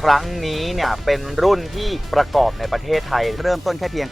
ครั้งนี้เนี่ยเป็นรุ่นที่ประกอบในประเทศไทย เริ่มต้นแค่เพียง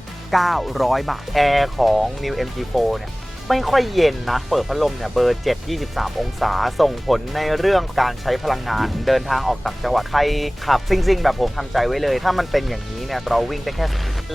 79,900 บาท แอร์ของ New MG4 เนี่ยไม่ค่อยเย็นนะ เปิดพัดลมเนี่ยเบอร์ 7 23 องศา ส่งผลในเรื่องการใช้พลังงาน เดินทางออกต่างจังหวัดใครขับซิ่ง ๆ แบบผมทำใจไว้เลย ถ้ามันเป็นอย่างนี้เนี่ยเราวิ่งได้แค่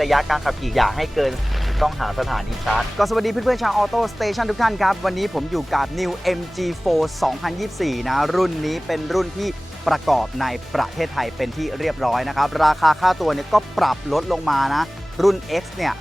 ระยะการขับขี่อย่าให้เกินต้องหาสถานีชาร์จ ก็สวัสดีเพื่อนๆชาวออโต้สเตชันทุกท่านครับ วันนี้ผมอยู่กับ New MG4 2024 นะ รุ่นนี้เป็นรุ่นที่ ประกอบในประเทศไทยเป็นที่เรียบร้อยนะครับ ราคาค่าตัวเนี่ยก็ปรับลดลงมานะรุ่น X เนี่ย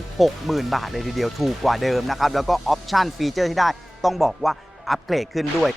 160,000 บาทเลยทีเดียวถูกกว่าเดิมนะครับ แล้วก็ออปชันฟีเจอร์ที่ได้ต้องบอกว่าอัปเกรดขึ้นด้วย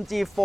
MG4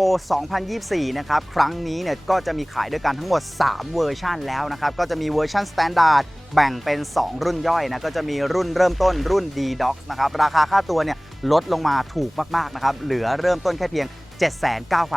2024 นะครับ ครั้งนี้เนี่ยก็จะมีขายด้วยกันทั้งหมด 3 เวอร์ชันแล้วนะครับ ก็จะมีเวอร์ชันสแตนดาร์ดแบ่งเป็น 2 รุ่นย่อยนะ ก็จะมีรุ่นเริ่มต้นรุ่น D-Docs นะครับ ราคาค่าตัวเนี่ยลดลงมาถูกมาก ๆ นะครับ เหลือเริ่มต้นแค่เพียง 7 9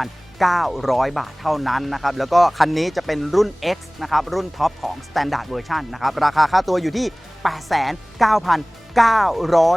900 บาทเท่านั้นนะครับ แล้วก็คันนี้จะเป็นรุ่น X นะครับ รุ่นท็อปของ Standard Version นะครับ ราคาค่าตัวอยู่ที่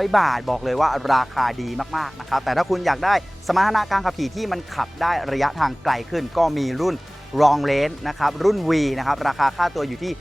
89,900 บาท บอกเลยว่าราคาดีมาก ๆ นะครับ แต่ถ้าคุณอยากได้สมรรถนะการขับขี่ที่มันขับได้ระยะทางไกลขึ้น ก็มีรุ่น Long Range นะครับ รุ่น V นะครับ ราคาค่าตัวอยู่ที่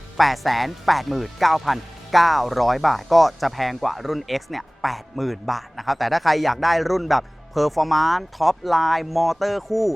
889,900 บาทก็จะแพงกว่ารุ่น X เนี่ย 80,000 บาทนะครับ แต่ถ้าใครอยากได้รุ่นแบบ Performance Top Line มอเตอร์คู่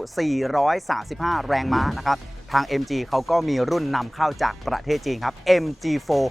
435 แรงม้านะครับ ทาง MG เขาก็มีรุ่นนำเข้าจากประเทศจีนครับ MG4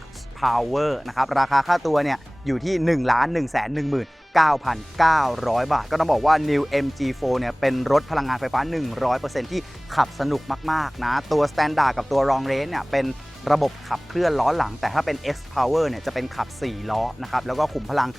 X Power นะครับ ราคาค่าตัวเนี่ยอยู่ที่ 1 1 1 1 9,900 บาท ก็ต้องบอกว่า New MG4 เนี่ยเป็นรถพลังงานไฟฟ้า 100%ที่ขับสนุกมาก ๆ นะ ตัว Standard กับตัว Long Range เนี่ยเป็น ระบบขับเคลื่อนล้อหลัง แต่ถ้าเป็น X Power เนี่ยจะเป็นขับ 4 ล้อนะครับแล้วก็ขุมพลัง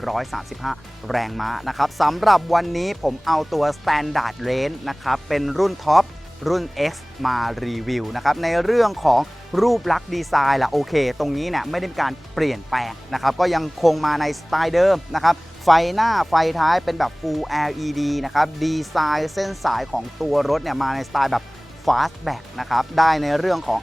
435 แรงม้านะครับสำหรับวันนี้ผมเอาตัว Standard Range นะครับเป็นรุ่นท็อปรุ่น X มารีวิวนะครับในเรื่องของรูปลักษณ์ดีไซน์ล่ะโอเค ตรงนี้เนี่ยไม่ได้มีการเปลี่ยนแปลงนะครับก็ยังคงมาในสไตล์เดิมนะครับไฟหน้าไฟท้ายเป็นแบบ Full LED นะครับดีไซน์เส้นสายของตัวรถเนี่ยมาในสไตล์แบบ Fastback นะครับได้ในเรื่องของ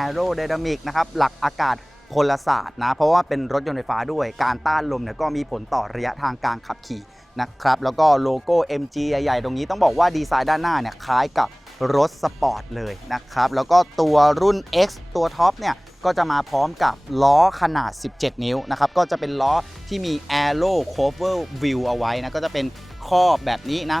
Aerodynamic นะครับหลักอากาศพลศาสตร์นะเพราะว่าเป็นรถยนต์ไฟฟ้าด้วยการต้านลมเนี่ยก็มีผลต่อระยะทางการขับขี่นะครับแล้วก็โลโก้ MG ใหญ่ๆ ตรงนี้ต้องบอกว่าดีไซน์ด้านหน้าเนี่ยคล้ายกับรถสปอร์ตเลยนะครับแล้วก็ตัวรุ่น X ตัวท็อปเนี่ยก็จะมาพร้อมกับล้อขนาด 17 นิ้วนะครับก็จะเป็นล้อที่มี Aero Cover View เอาไว้นะก็จะเป็นครอบแบบนี้นะ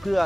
เพื่อ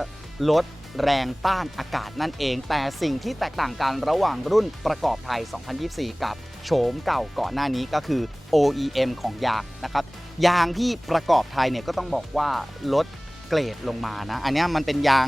ลด แรงต้านอากาศนั่นเอง แต่สิ่งที่แตกต่างกันระหว่างรุ่นประกอบไทย 2024 กับโฉมเก่าก่อนหน้านี้ก็คือ OEM ของยางนะครับ ยางที่ประกอบไทยเนี่ยก็ต้องบอกว่าลดเกรดลงมานะ อันนี้มันเป็นยาง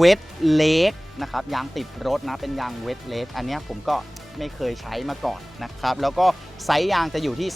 Wet l a k นะครับ ยางติดรถนะ เป็นยาง Wet l a k อันนี้ผมก็ไม่เคยใช้มาก่อนนะครับ แล้วก็ไซส์ยางจะอยู่ที่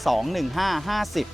215 50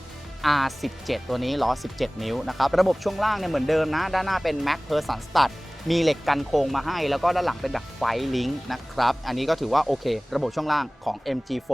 R17 ตัวนี้ล้อ 17 นิ้วนะครับ ระบบช่วงล่างเนี่ยเหมือนเดิมนะ ด้านหน้าเป็น Mac p e r s o n Stud มีเหล็กกันโค้งมาให้ แล้วก็ด้านหลังเป็นแบบไฟลิงนะครับ อันนี้ก็ถือว่าโอเค ระบบช่วงล่างของ MG4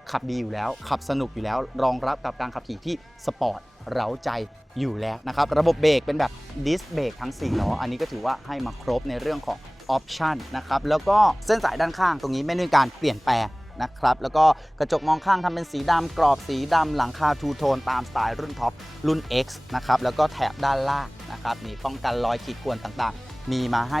ขับดีอยู่แล้ว ขับสนุกอยู่แล้ว รองรับกับการขับขี่ที่สปอร์ตเร้าใจอยู่แล้วนะครับ ระบบเบรกเป็นแบบดิสเบรกทั้ง4ล้ออันนี้ก็ถือว่าให้มาครบในเรื่องของออปชันนะครับ แล้วก็เส้นสายด้านข้างตรงนี้ไม่ได้การเปลี่ยนแปลงนะครับ แล้วก็กระจกมองข้างทำเป็นสีดำกรอบสีดำหลังคาทูโทนตามสไตล์รุ่นท็อปรุ่น X นะครับ แล้วก็แถบด้านล่างนะครับนี่ป้องกันรอยขีดข่วนต่างๆ มีมาให้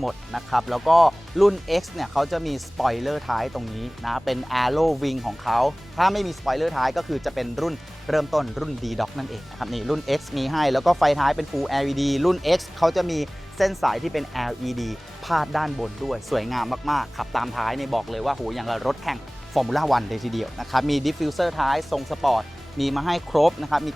หมดนะครับ แล้วก็รุ่น X เนี่ยเขาจะมีสปอยเลอร์ท้ายตรงนี้นะ เป็น Aero Wing ของเขา ถ้าไม่มีสปอยเลอร์ท้ายก็คือจะเป็นรุ่นเริ่มต้นรุ่น D-Doc นั่นเองนะครับ นี่รุ่น X มีให้ แล้วก็ไฟท้ายเป็น Full LED รุ่น X เขาจะมีเส้นสายที่เป็น LED พาดด้านบนด้วย สวยงามมากๆ ขับตามท้ายเนี่ยบอกเลยว่าโหอย่างกับรถแข่งฟอร์มูล่าวันเลยทีเดียวนะครับ มีดิฟฟิวเซอร์ท้ายทรงสปอร์ต มีมาให้ครบนะครับ มี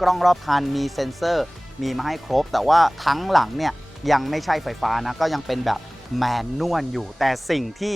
กล้องรอบคัน มีเซ็นเซอร์ มีมาให้ครบ แต่ว่าทั้งหลังเนี่ย ยังไม่ใช่ไฟฟ้านะก็ยังเป็นแบบแมนนวลอยู่ แต่สิ่งที่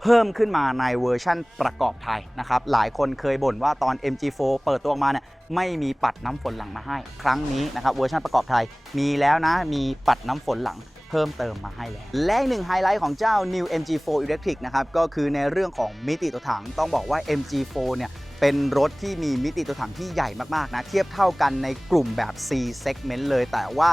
เพิ่มขึ้นมาในเวอร์ชั่นประกอบไทยนะครับ หลายคนเคยบ่นว่าตอน MG4 เปิดตัวออกมาเนี่ยไม่มีปัดน้ำฝนหลังมาให้ ครั้งนี้นะครับเวอร์ชันประกอบไทยมีแล้วนะมีปัดน้ำฝนหลังเพิ่มเติมมาให้แล้ว และหนึ่งไฮไลท์ของเจ้า New MG4 Electric นะครับก็คือในเรื่องของมิติตัวถังต้องบอกว่า MG4 เนี่ย เป็นรถที่มีมิติตัวถังที่ใหญ่มาก ๆ นะ เทียบเท่ากันในกลุ่มแบบ C segment เลย แต่ว่า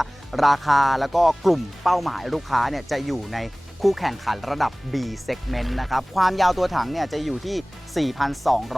ราคาแล้วก็กลุ่มเป้าหมายลูกค้าเนี่ยจะอยู่ในคู่แข่งขันระดับ B segment นะครับ ความยาวตัวถังเนี่ยจะอยู่ที่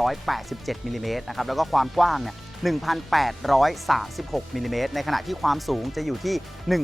4,287มิลลิเมตรนะครับ แล้วก็ความกว้างเนี่ย1,836มิลลิเมตรในขณะที่ความสูงจะอยู่ที่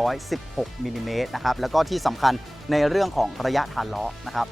1,516มิลลิเมตรนะครับ แล้วก็ที่สำคัญในเรื่องของระยะฐานล้อนะครับ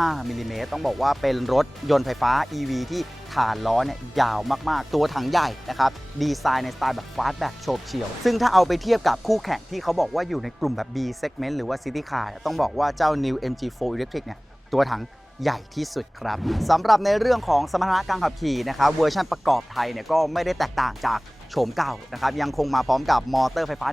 5มิลลิเมตรต้องบอกว่าเป็นรถยนต์ไฟฟ้า EV ที่ฐานล้อเนี่ยยาวมากๆ ตัวถังใหญ่นะครับ ดีไซน์ในสไตล์แบบฟาสต์แบ็กโฉบเฉี่ยว ซึ่งถ้าเอาไปเทียบกับคู่แข่งที่เขาบอกว่าอยู่ในกลุ่มแบบ B segment หรือว่า City Car ต้องบอกว่าเจ้า New MG4 Electric เนี่ยตัวถังใหญ่ที่สุดครับสำหรับในเรื่องของสมรรถนะการขับขี่นะครับเวอร์ชันประกอบไทยเนี่ยก็ไม่ได้แตกต่างจากโฉมเก่านะครับยังคงมาพร้อมกับมอเตอร์ไฟฟ้า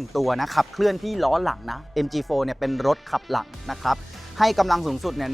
1 ตัวนะขับเคลื่อนที่ล้อหลังนะ MG4 เนี่ยเป็นรถขับหลังนะครับ ให้กำลังสูงสุดเนี่ย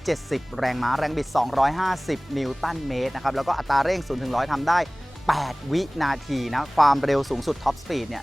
170 แรงม้าแรงบิด 250 นิวตันเมตรนะครับ แล้วก็อัตราเร่ง 0 ถึง 100ทำได้ 8 วินาทีนะ ความเร็วสูงสุดท็อปสปีดเนี่ย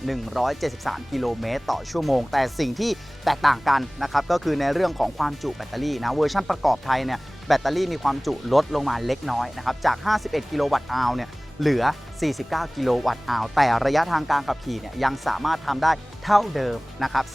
173 กิโลเมตรต่อชั่วโมง แต่สิ่งที่แตกต่างกันนะครับ ก็คือในเรื่องของความจุแบตเตอรี่นะ เวอร์ชันประกอบไทยเนี่ยแบตเตอรี่มีความจุลดลงมาเล็กน้อยนะครับ จาก 51 กิโลวัตต์อาวเนี่ยเหลือ 49 กิโลวัตต์อาวแต่ระยะทางการขับขี่เนี่ยยังสามารถทำได้เท่าเดิมนะครับ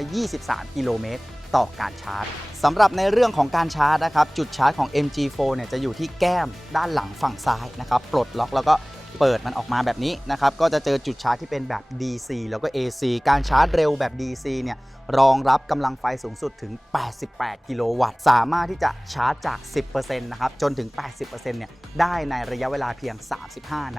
423 กิโลเมตร ต่อการชาร์จสำหรับในเรื่องของการชาร์จนะครับ จุดชาร์จของ MG4 เนี่ยจะอยู่ที่แก้มด้านหลังฝั่งซ้ายนะครับ ปลดล็อกแล้วก็ เปิดมันออกมาแบบนี้นะครับก็จะเจอจุดชาร์จที่เป็นแบบ DC แล้วก็ AC การชาร์จเร็วแบบ DC เนี่ยรองรับกำลังไฟสูงสุดถึง 88 กิโลวัตต์ สามารถที่จะชาร์จจาก 10%นะครับจนถึง 80%เนี่ยได้ในระยะเวลาเพียง 35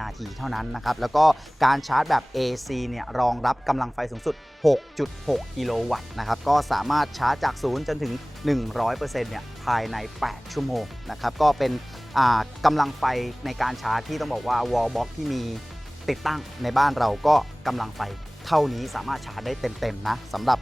นาทีเท่านั้นนะครับแล้วก็การชาร์จแบบ AC เนี่ยรองรับกำลังไฟสูงสุด 6.6 กิโลวัตต์นะครับก็สามารถชาร์จจาก 0 จนถึง 100%เนี่ยภายใน 8 ชั่วโมงนะครับก็เป็น กำลังไฟในการชาร์จที่ต้องบอกว่าวอลบ็อกที่มีติดตั้งในบ้านเราก็กำลังไฟเท่านี้สามารถชาร์จได้เต็มๆนะสำหรับ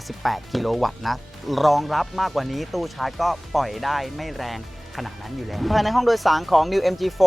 88 กิโลวัตต์นะ รองรับมากกว่านี้ตู้ชาร์จก็ปล่อยได้ไม่แรงขนาดนั้นอยู่แล้ว ภายในห้องโดยสารของ New MG4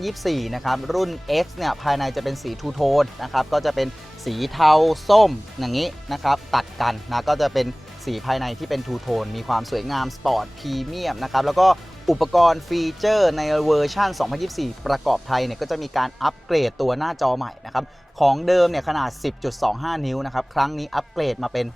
2024 นะครับ รุ่น X เนี่ย ภายในจะเป็นสีทูโทนนะครับ ก็จะเป็นสีเทาส้มอย่างนี้นะครับ ตัดกันนะ ก็จะเป็นสีภายในที่เป็นทูโทน มีความสวยงามสปอร์ตพรีเมียมนะครับ แล้วก็ อุปกรณ์ฟีเจอร์ในเวอร์ชัน2024 ประกอบไทยเนี่ยก็จะมีการอัปเกรดตัวหน้าจอใหม่นะครับของเดิมเนี่ยขนาด 10.25 นิ้วนะครับครั้งนี้อัปเกรดมาเป็น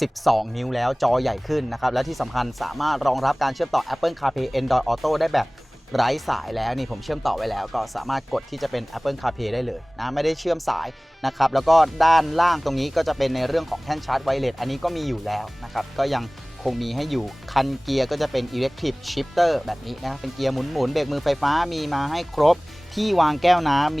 12 นิ้วแล้วจอใหญ่ขึ้นนะครับและที่สำคัญสามารถรองรับการเชื่อมต่อ Apple CarPlay Android Auto ได้แบบไร้สายแล้วนี่ผมเชื่อมต่อไว้แล้ว ก็สามารถกดที่จะเป็น Apple CarPlay ได้เลยนะไม่ได้เชื่อมสายนะครับแล้วก็ด้านล่างตรงนี้ก็จะเป็นในเรื่องของแท่นชาร์จไวเลสอันนี้ก็มีอยู่แล้วนะครับก็ยัง คงมีให้อยู่คันเกียร์ก็จะเป็น Electric Shifter แบบนี้นะ เป็นเกียร์หมุนๆเบรกมือไฟฟ้ามีมาให้ครบ ที่วางแก้วน้ำ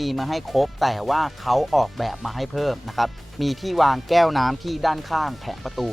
มีมาให้ครบ แต่ว่าเขาออกแบบมาให้เพิ่มนะครับ มีที่วางแก้วน้ำที่ด้านข้างแผงประตู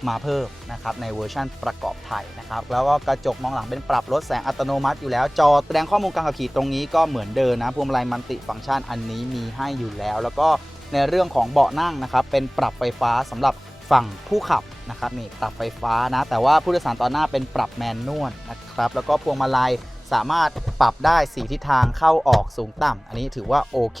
มาเพิ่มนะครับในเวอร์ชั่นประกอบไทยนะครับแล้วก็กระจกมองหลังเป็นปรับลดแสงอัตโนมัติอยู่แล้ว จอแสดงข้อมูลการขับขี่ตรงนี้ก็เหมือนเดิมนะพวงมาลัยมัลติฟังก์ชันอันนี้มีให้อยู่แล้ว แล้วก็ในเรื่องของเบาะนั่งนะครับเป็นปรับไฟฟ้าสำหรับ ฝั่งผู้ขับนะครับนี่ปรับไฟฟ้านะ แต่ว่าผู้โดยสารตอนหน้าเป็นปรับแมนนวลนะครับ แล้วก็พวงมาลัยสามารถปรับได้สีทิศทางเข้าออกสูงต่ำอันนี้ถือว่าโอเค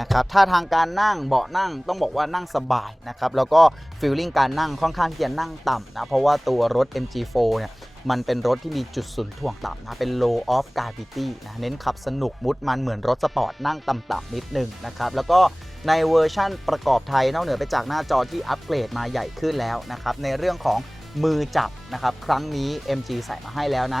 นะครับถ้าทางการนั่งเบาะนั่งต้องบอกว่านั่งสบายนะครับแล้วก็ฟีลลิ่งการนั่งค่อนข้างที่จะนั่งต่ำนะเพราะว่าตัวรถ MG4 เนี่ยมันเป็นรถที่มีจุดศูนย์ถ่วงต่ำนะเป็น low off gravity นะเน้นขับสนุกมุดมันเหมือนรถสปอร์ตนั่งต่ำๆนิดนึงนะครับแล้วก็ ในเวอร์ชั่นประกอบไทยนอกเหนือไปจากหน้าจอที่อัปเกรดมาใหญ่ขึ้นแล้วนะครับในเรื่องของมือจับนะครับครั้งนี้ MG ใส่มาให้แล้วนะ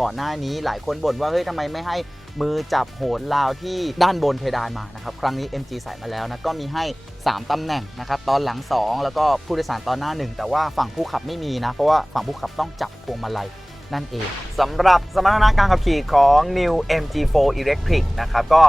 ก่อนหน้านี้หลายคนบ่นว่าเฮ้ยทำไมไม่ให้มือจับโหนราวที่ด้านบนเพดานมานะครับครั้งนี้ MG ใส่มาแล้วนะก็มีให้ 3ตำแหน่งนะครับตอนหลัง 2 แล้วก็ผู้โดยสารตอนหน้า 1 แต่ว่าฝั่งผู้ขับไม่มีนะ เพราะว่าฝั่งผู้ขับต้องจับพวงมาลัยนั่นเองสำหรับสมรรถนะการขับขี่ของ New MG4 Electric นะครับก็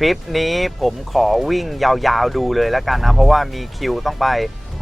ทริปนี้ผมขอวิ่งยาวๆดูเลยแล้วกันนะ เพราะว่ามีคิวต้องไป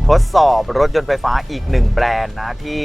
ทดสอบรถยนต์ไฟฟ้าอีกหนึ่งแบรนด์นะที่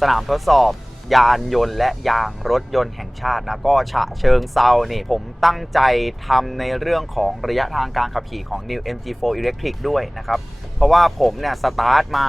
สนามทดสอบยานยนต์และยางรถยนต์แห่งชาตินะก็ฉะเชิงเซานี่ผมตั้งใจทำในเรื่องของระยะทางการขับขี่ของ New MG4 Electric ด้วยนะครับ เพราะว่าผมเนี่ยสตาร์ทมา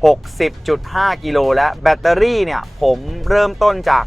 60.5 กิโลแล้วแบตเตอรี่เนี่ยผมเริ่มต้นจาก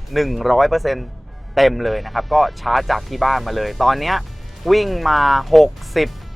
100% เต็มเลยนะครับ ก็ชาร์จจากที่บ้านมาเลย ตอนนี้วิ่งมา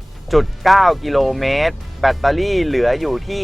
60.9 กิโลเมตร แบตเตอรี่เหลืออยู่ที่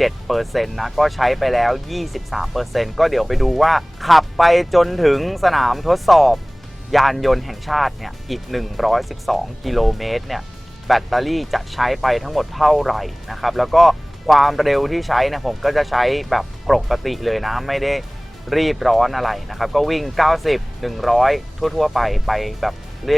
77%นะ ก็ใช้ไปแล้ว 23%ก็เดี๋ยวไปดูว่า ขับไปจนถึงสนามทดสอบยานยนต์แห่งชาติเนี่ย อีก 112 กิโลเมตรเนี่ย แบตเตอรี่จะใช้ไปทั้งหมดเท่าไหร่นะครับ แล้วก็ความเร็วที่ใช้นี่ยผมก็จะใช้แบบปกติเลยนะ ไม่ได้ รีบร้อนอะไรนะครับ ก็วิ่ง 90 100 ทั่ว ๆ ไปไปแบบ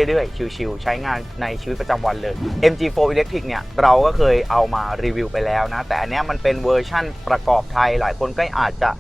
เรื่อย ๆ ชิวๆใช้งานในชีวิตประจำวันเลย MG4 Electric เนี่ย เราก็เคยเอามารีวิวไปแล้วนะ แต่อันนี้มันเป็นเวอร์ชั่นประกอบไทย หลายคนก็อาจจะ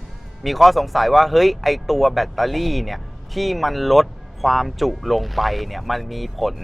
มีข้อสงสัยว่า เฮ้ย ไอตัวแบตเตอรี่เนี่ย ที่มันลดความจุลงไปเนี่ย มันมีผล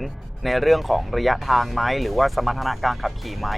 ในเรื่องของระยะทางไหม หรือว่าสมรรถนะการขับขี่ไหม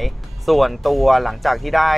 ส่วนตัวหลังจากที่ได้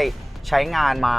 ใช้งานมา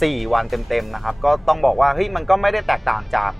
4 วันเต็มๆนะครับก็ต้องบอกว่าเฮ้ยมันก็ไม่ได้แตกต่างจาก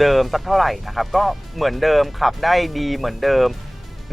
เดิมสักเท่าไหร่นะครับก็เหมือนเดิมขับได้ดีเหมือนเดิม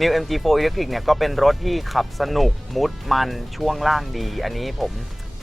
New MG4 Electric เนี่ยก็เป็นรถที่ขับสนุกมุดมันช่วงล่างดี อันนี้ผม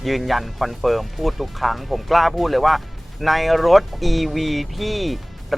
ยืนยันคอนเฟิร์มพูดทุกครั้ง ผมกล้าพูดเลยว่า ในรถ EV ที่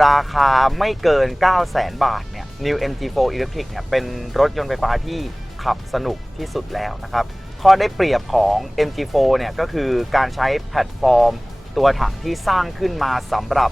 ราคาไม่เกิน 9 0 0 0 0 0บาทเนี่ย New MG4 Electric เนี่ยเป็นรถยนต์ไฟฟ้าที่ขับสนุกที่สุดแล้วนะครับ ข้อได้เปรียบของ MG4 เนี่ยก็คือการใช้แพลตฟอร์ม ตัวถังที่สร้างขึ้นมาสำหรับ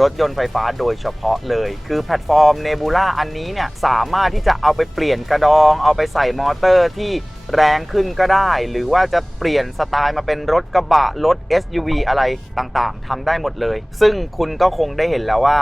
รถยนต์ไฟฟ้าโดยเฉพาะเลย คือแพลตฟอร์ม Nebula อันนี้เนี่ยสามารถที่จะเอาไปเปลี่ยนกระดอง เอาไปใส่มอเตอร์ที่แรงขึ้นก็ได้ หรือว่าจะเปลี่ยนสไตล์มาเป็นรถกระบะ รถ SUV อะไรต่างๆทำได้หมดเลย ซึ่งคุณก็คงได้เห็นแล้วว่า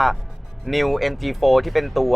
New MG4 ที่เป็นตัว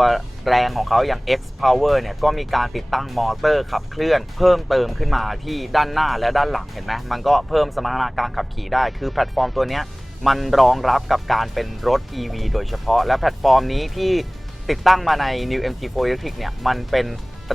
แรงของเขาอย่าง X Power เนี่ยก็มีการติดตั้งมอเตอร์ขับเคลื่อน เพิ่มเติมขึ้นมาที่ด้านหน้าและด้านหลังเห็นไหมมันก็เพิ่มสมรรถนะการขับขี่ได้ คือแพลตฟอร์มตัวนี้มันรองรับกับการเป็นรถ EV โดยเฉพาะ และแพลตฟอร์มนี้ที่ติดตั้งมาใน New MG4 Electric เนี่ยมันเป็น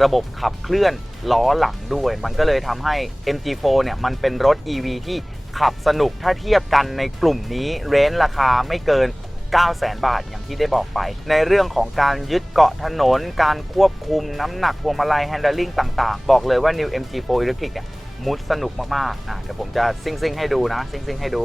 ระบบขับเคลื่อนล้อหลังด้วย มันก็เลยทำให้ MG4 เนี่ยมันเป็นรถ EV ที่ขับสนุกถ้าเทียบกันในกลุ่มนี้เรนราคาไม่เกิน 9 0 0 0 0 0 บาทอย่างที่ได้บอกไป ในเรื่องของการยึดเกาะถนน การควบคุมน้ำหนักพวงมาลัย handling ต่างๆ บอกเลยว่า New MG4 Electric เนี่ยมุดสนุกมากๆนะเดี๋ยวผมจะซิ่งซิ่งๆให้ดูนะซิ่งซิ่งๆให้ดู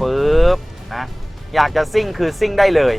ปึ๊บนะอยากจะซิ่งคือซิ่งได้เลย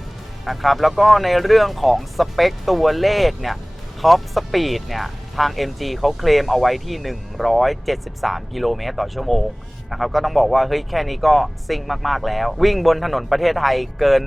นะครับแล้วก็ในเรื่องของสเปคตัวเลขเนี่ยท็อปสปีดเนี่ยทาง MG เขาเคลมเอาไว้ที่ 173 กิโลเมตรต่อชั่วโมง นะครับก็ต้องบอกว่าเฮ้ยแค่นี้ก็ซิ่งมากๆแล้ว วิ่งบนถนนประเทศไทยเกิน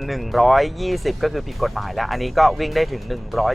120 ก็คือผิดกฎหมายแล้ว อันนี้ก็วิ่งได้ถึง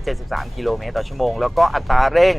173 กิโลเมตรต่อชั่วโมง แล้วก็อัตราเร่ง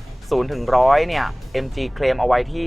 0 ถึง 100 เนี่ย MG เคลมเอาไว้ที่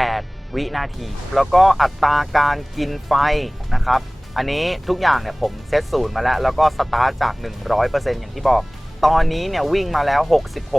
8 วินาที แล้วก็อัตราการกินไฟนะครับ อันนี้ทุกอย่างเนี่ยผมเซตศูนย์มาแล้ว แล้วก็สตาร์ทจาก 100%อย่างที่บอกตอนนี้เนี่ยวิ่งมาแล้ว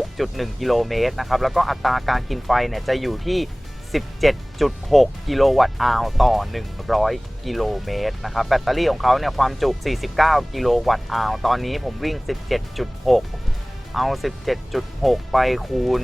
66.1 กิโลเมตรนะครับ แล้วก็อัตราการกินไฟเนี่ยจะอยู่ที่ 17.6 กิโลวัตต์อาวต่อ 100 กิโลเมตรนะครับ แบตเตอรี่ของเขาเนี่ยความจุ 49 กิโลวัตต์อาวตอนนี้ผมวิ่ง 17.6 เอา 17.6 ไปคูณ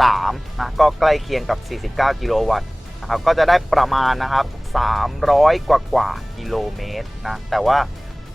3 นะ ก็ใกล้เคียงกับ 49 กิโลวัตต์นะครับ ก็จะได้ประมาณนะครับ 300 กว่ากว่ากิโลเมตรนะ แต่ว่า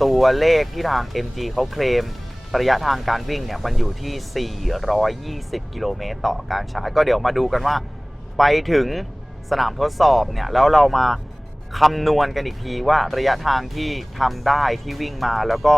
ตัวเลขที่ทาง MG เขาเคลมระยะทางการวิ่งเนี่ยมันอยู่ที่ 420 กิโลเมตรต่อการชาร์จ ก็เดี๋ยวมาดูกันว่า ไปถึงสนามทดสอบเนี่ยแล้วเรามาคำนวณกันอีกทีว่าระยะทางที่ทำได้ที่วิ่งมาแล้วก็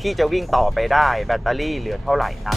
ที่จะวิ่งต่อไปได้แบตเตอรี่เหลือเท่าไหร่นะ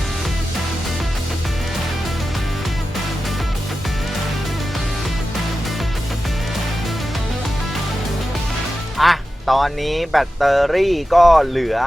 อะตอนนี้แบตเตอรี่ก็เหลือ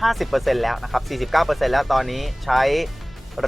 50%แล้วนะครับ 49%แล้วตอนนี้ใช้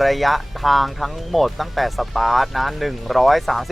ระยะทางทั้งหมดตั้งแต่สตาร์ทนะ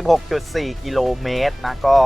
136.4 กิโลเมตรนะก็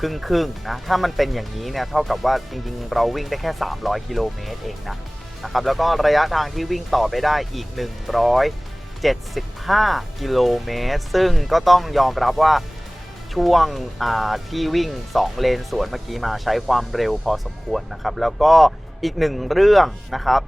ครึ่งครึ่งนะถ้ามันเป็นอย่างนี้เนี่ยเท่ากับว่าจริงๆ เราวิ่งได้แค่ 300 กิโลเมตรเองนะนะครับแล้วก็ระยะทางที่วิ่งต่อไปได้อีก 175 กิโลเมตร ซึ่งก็ต้องยอมรับว่าช่วงที่วิ่ง 2 เลนสวนเมื่อกี้มาใช้ความเร็วพอสมควรนะครับ แล้วก็อีกหนึ่งเรื่องนะครับ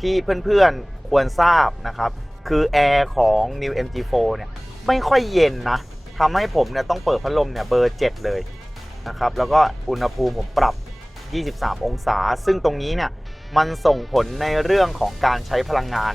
ที่เพื่อนๆ ควรทราบนะครับ คือแอร์ของ New MG4 เนี่ยไม่ค่อยเย็นนะทำให้ผมเนี่ยต้องเปิดพัดลมเนี่ยเบอร์ 7 เลยนะครับ แล้วก็อุณหภูมิผมปรับ 23 องศา ซึ่งตรงนี้เนี่ยมันส่งผลในเรื่องของการใช้พลังงาน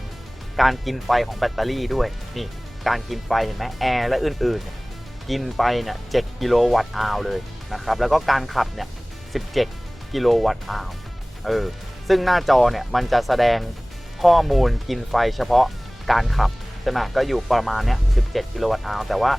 การกินไฟของแบตเตอรี่ด้วยนี่การกินไฟเห็นไหมแอร์และอื่นๆเนี่ยกินไปเนี่ย7กิโลวัตต์อาวเลยนะครับ แล้วก็การขับเนี่ย17 กิโลวัตต์อาวเออซึ่งหน้าจอเนี่ยมันจะแสดง ข้อมูลกินไฟเฉพาะการขับใช่ไหมก็อยู่ประมาณเนี้ย 17 กิโลวัตต์อาวแต่ว่า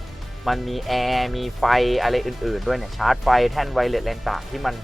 มันมีแอร์มีไฟอะไรอื่น ๆ ด้วยเนี่ยชาร์จไฟแท่นไวเลสอะไรต่างที่มัน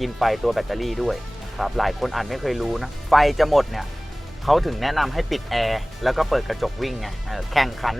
กินไฟตัวแบตเตอรี่ด้วยนะครับหลายคนอ่านไม่เคยรู้นะ ไฟจะหมดเนี่ยเขาถึงแนะนำให้ปิดแอร์แล้วก็เปิดกระจกวิ่งไงแข่งขัน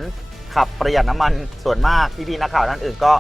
ขับประหยัดน้ำมันส่วนมากพี่ๆนักข่าวท่านอื่นก็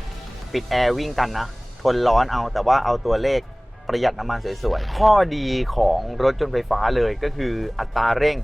ปิดแอร์วิ่งกันนะ ทนร้อนเอาแต่ว่าเอาตัวเลข ประหยัดน้ำมันสวยๆ ข้อดีของรถยนต์ไฟฟ้าเลยก็คืออัตราเร่ง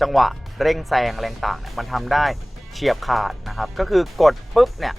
จังหวะเร่งแซงอะไรต่างเนี่ยมันทำได้เฉียบขาดนะครับ ก็คือกดปุ๊บเนี่ย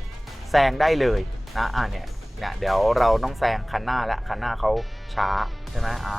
แซงได้เลยนะอ่าเนี่ยเนี่ยเดี๋ยวเราต้องแซงคันหน้าและคันหน้าเขาช้าใช่ไหมอ่า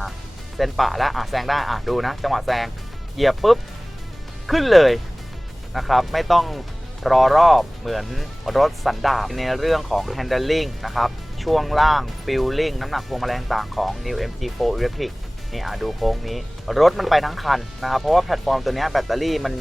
เส้นปะแล้วอะแซงได้อะดูนะ จังหวะแซงเหยียบปุ๊บขึ้นเลยนะครับ ไม่ต้องรอรอบเหมือนรถสันดาปในเรื่องของ handling นะครับ ช่วงล่าง feeling น้ำหนักพวงมาลัยต่างของ New MG4 Electric นี่อะดูโค้งนี้ รถมันไปทั้งคันนะครับ เพราะว่าแพลตฟอร์มตัวนี้แบตเตอรี่มัน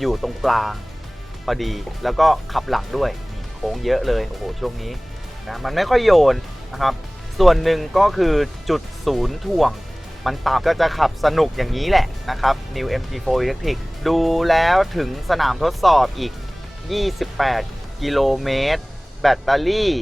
อยู่ตรงกลางพอดี แล้วก็ขับหลังด้วยนี่โค้งเยอะเลย โอ้โห ช่วงนี้นะมันไม่ค่อยโยนนะครับ ส่วนหนึ่งก็คือจุดศูนย์ถ่วง มันต่ำก็จะขับสนุกอย่างนี้แหละนะครับ New MG4 Electric ดูแล้วถึงสนามทดสอบอีก 28 กิโลเมตร แบตเตอรี่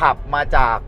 ขับมาจาก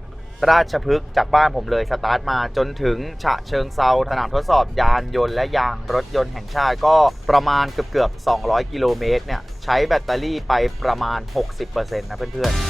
ราชพฤกษ์จากบ้านผมเลยสตาร์ทมาจนถึงฉะเชิงเซาสนามทดสอบยานยนต์และยางรถยนต์แห่งชาติก็ประมาณเกือบเกือบ 200 กิโลเมตรเนี่ย ใช้แบตเตอรี่ไปประมาณ 60%นะเพื่อนๆ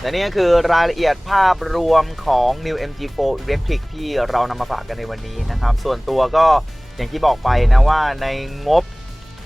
และนี่ก็คือรายละเอียดภาพรวมของ New MG4 Electric ที่เรานำมาฝากกันในวันนี้นะครับ ส่วนตัวก็ อย่างที่บอกไปนะว่าในงบ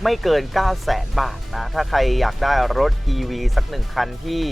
ไม่เกิน 9 0 0 0 0 0บาทนะ ถ้าใครอยากได้รถ EV สักหนึ่งคันที่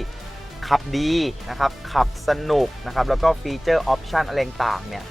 ขับดีนะครับ ขับสนุกนะครับ แล้วก็ฟีเจอร์ออปชันอะไรต่างเนี่ย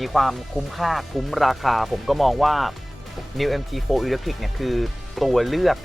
มีความคุ้มค่าคุ้มราคา ผมก็มองว่า New MG4 Electric เนี่ยคือตัวเลือก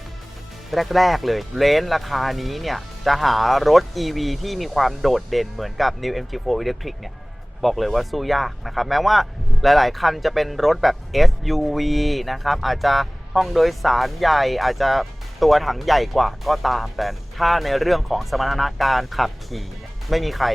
แรก ๆ เลย เลนราคานี้เนี่ย จะหารถ EV ที่มีความโดดเด่นเหมือนกับ New MG4 Electric เนี่ย บอกเลยว่าสู้ยากนะครับ แม้ว่า หลาย ๆ คันจะเป็นรถแบบ SUV นะครับ อาจจะห้องโดยสารใหญ่ อาจจะตัวถังใหญ่กว่าก็ตาม แต่ถ้าในเรื่องของสมรรถนะการขับขี่เนี่ยไม่มีใคร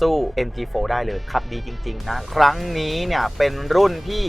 สู้ MG4 ได้เลย ขับดีจริง ๆ นะ ครั้งนี้เนี่ยเป็นรุ่นที่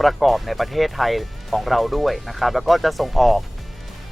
ประกอบในประเทศไทยของเราด้วยนะครับ แล้วก็จะส่งออก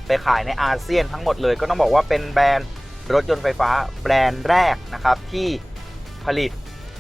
ไปขายในอาเซียนทั้งหมดเลย ก็ต้องบอกว่าเป็นแบรนด์รถยนต์ไฟฟ้าแบรนด์แรกนะครับที่ผลิต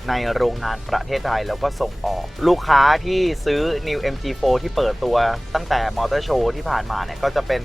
ในโรงงานประเทศไทยแล้วก็ส่งออก ลูกค้าที่ซื้อ New MG4 ที่เปิดตัวตั้งแต่มอเตอร์โชว์ที่ผ่านมาเนี่ยก็จะเป็น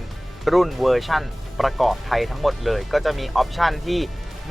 รุ่นเวอร์ชั่นประกอบไทยทั้งหมดเลย ก็จะมีออปชันที่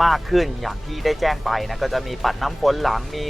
มากขึ้นอย่างที่ได้แจ้งไปนะก็จะมีปัดน้ำฝนหลังมี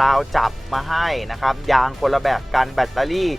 ราวจับมาให้นะครับยางคนละแบบกันแบตเตอรี่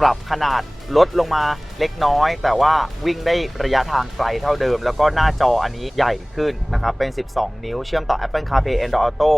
ปรับขนาดลดลงมาเล็กน้อย แต่ว่าวิ่งได้ระยะทางไกลเท่าเดิม แล้วก็หน้าจออันนี้ใหญ่ขึ้นนะครับเป็น 12 นิ้วเชื่อมต่อ Apple CarPlay Android Auto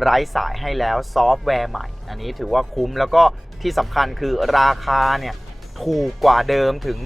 ไร้สายให้แล้วซอฟต์แวร์ใหม่ อันนี้ถือว่าคุ้มแล้วก็ที่สำคัญคือราคาเนี่ยถูกกว่าเดิมถึง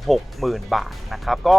160,000 บาทนะครับ ก็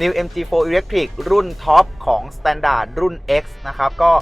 New MG4 Electric รุ่นท็อปของ Standard รุ่น X นะครับ ก็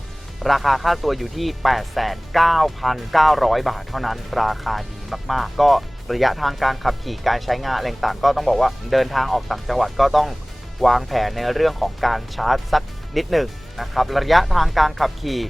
ราคาค่าตัวอยู่ที่ 89,900 บาทเท่านั้น ราคาดีมาก ๆ ก็ระยะทางการขับขี่การใช้งานอะไรต่างก็ต้องบอกว่าเดินทางออกต่างจังหวัดก็ต้องวางแผนในเรื่องของการชาร์จสักนิดหนึ่งนะครับ ระยะทางการขับขี่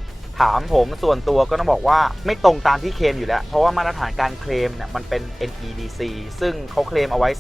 ถามผมส่วนตัวก็ต้องบอกว่าไม่ตรงตามที่เคลมอยู่แล้ว เพราะว่ามาตรฐานการเคลมเนี่ยมันเป็น NEDC ซึ่งเขาเคลมเอาไว้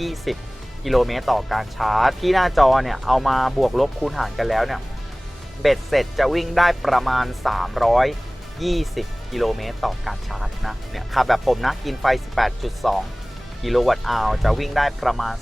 420 กิโลเมตรต่อการชาร์จ ที่หน้าจอเนี่ยเอามาบวกลบคูณหารกันแล้วเนี่ยเบ็ดเสร็จจะวิ่งได้ประมาณ 320 กิโลเมตรต่อการชาร์จนะเนี่ยขับแบบผมนะกินไฟ 18.2กิโลวัตต์อาวจะวิ่งได้ประมาณ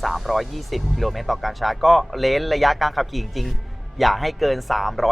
320 กิโลเมตรต่อการชาร์จ ก็เลนระยะการขับขี่จริงๆ อย่าให้เกิน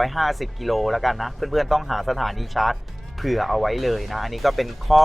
350 กิโลแล้วกันนะ เพื่อนๆต้องหาสถานีชาร์จเผื่อเอาไว้เลยนะ อันนี้ก็เป็นข้อ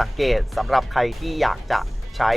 สังเกตสำหรับใครที่อยากจะใช้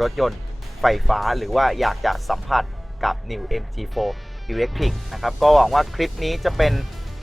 รถยนต์ไฟฟ้า หรือว่าอยากจะสัมผัสกับ New MG4 Electric นะครับ ก็หวังว่าคลิปนี้จะเป็น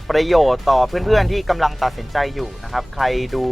ประโยชน์ต่อเพื่อนๆที่กำลังตัดสินใจอยู่นะครับ ใครดู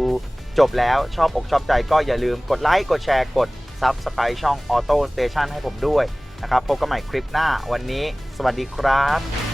จบแล้วชอบอกชอบใจก็อย่าลืมกดไลค์ กดแชร์ กด Subscribe ช่อง Auto Station ให้ผมด้วยนะครับ พบกันใหม่คลิปหน้าวันนี้ สวัสดีครับ